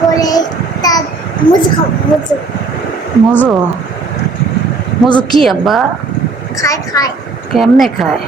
করে তার মুজু মুজু। মজু? মজু কি আব্বা? খায় খায়। কেমনে খায়?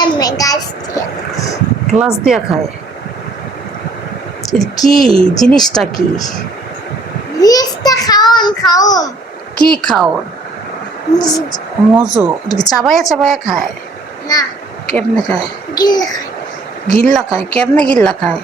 এমনি গাছ দিয়ে। গ্লাস দিয়া খায়? কি জিনিসটা কি? জিনিসটা খাওয়ান খাওয়ান কি খাও মুজু। চাবাইয়া চাবাইয়া খায়? না। কেমনে খায়? গিলে খায়। গিল্লা খায় কেমনে গিল্লা খায়?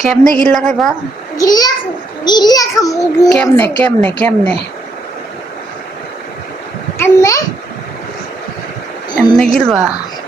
কেমনে গিল্লা খাইবা কেমনে কেমনে কেমনে? এমনি? গিলবা?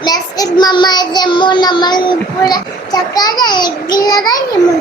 মেসকেট মামা যেমন আমার পুরা চাকা দেয় গিল্লা এমন।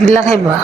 গিল্লা খাইবা?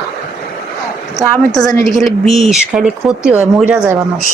তো আমি তো জানি খেলে বিষ খাইলে ক্ষতি হয় মইরা যায় মানুষ।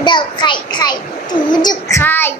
দাও খাই খাই যে খাই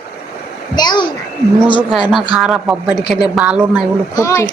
মজু খায় না খারাপ আব্বাটি খেলে ভালো না এগুলো ক্ষতি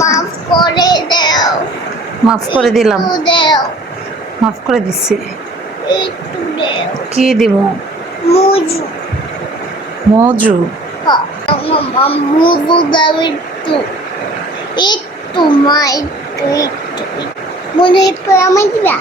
মাফ করে মাফ করে দিলাম। মাফ করে দিচ্ছি। কি দিব? মুজু। মজু? মামা মুজু দাও একটু। একটু মা একটু একটু মনে হয় আমায় দিবা?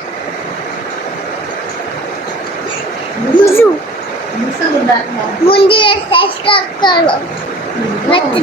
মুজু। মন্দিরে সাবস্ক্রাইব করো।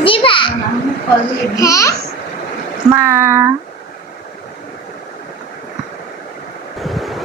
দিবা? হ্যাঁ। মা।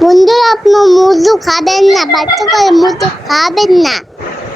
বন্ধুরা আপনার মধু খাবেন না, বাচ্চা করে মধু খাবেন না।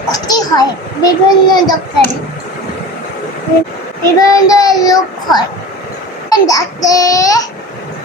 ক্ষতি হয়, বিভিন্ন দোকানে। বিভিন্ন লোক হয়। যাতে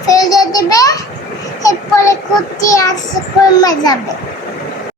ফেলে দেবে, এরপরে ক্ষতি আসে, কমে যাবে।